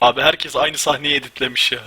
Abi herkes aynı sahneyi editlemiş ya.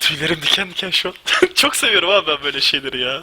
Tüylerim diken diken şu an. Çok seviyorum abi ben böyle şeyleri ya.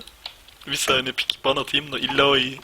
Bir saniye pik ban atayım da illa o iyi.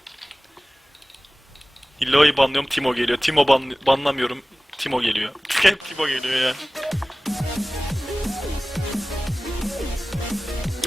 İlla o'yu banlıyorum Timo geliyor. Timo ban, banlamıyorum. Timo geliyor. Hep Timo geliyor ya.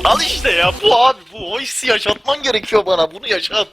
Al işte ya bu abi bu o hissi yaşatman gerekiyor bana bunu yaşat.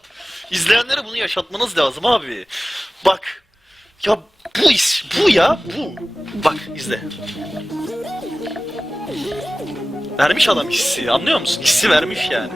İzleyenlere bunu yaşatmanız lazım abi. Bak ya bu his bu ya bu. Bak izle. Vermiş adam hissi anlıyor musun? Hissi vermiş yani.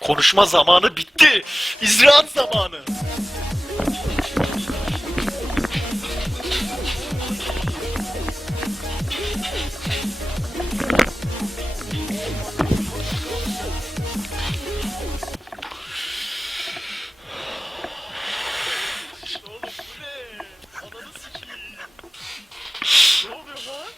Konuşma zamanı bitti. İzraat zamanı.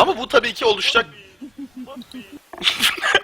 Ama bu tabii ki oluşacak.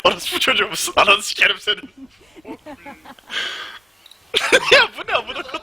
Orası bu çocuğu musun? Ananı sikerim senin. ya bu ne amına kod?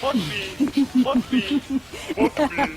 Fuck me. Fuck me. Fuck me.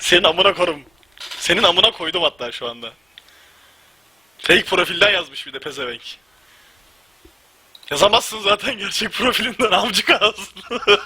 Senin amına korum. Senin amına koydum hatta şu anda. Fake profilden yazmış bir de pezevenk. Yazamazsın zaten gerçek profilinden amcık ağzını.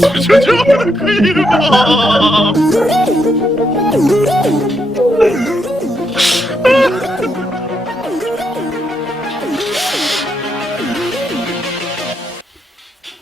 그 이름아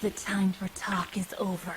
The time for talk is over.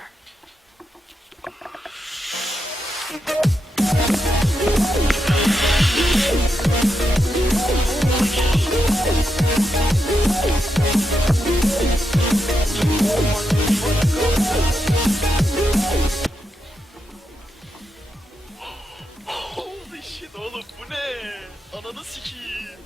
Shit oğlum bu ne? Ananı sikeyim.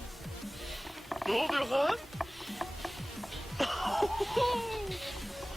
Ne oluyor lan?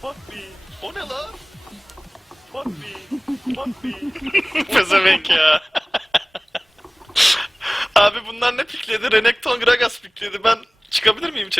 Fuck me. O ne lan? Fuck me. Fuck me. Pezevenk ya. Abi bunlar ne pikledi? Renekton Gragas pikledi. Ben çıkabilir miyim chat?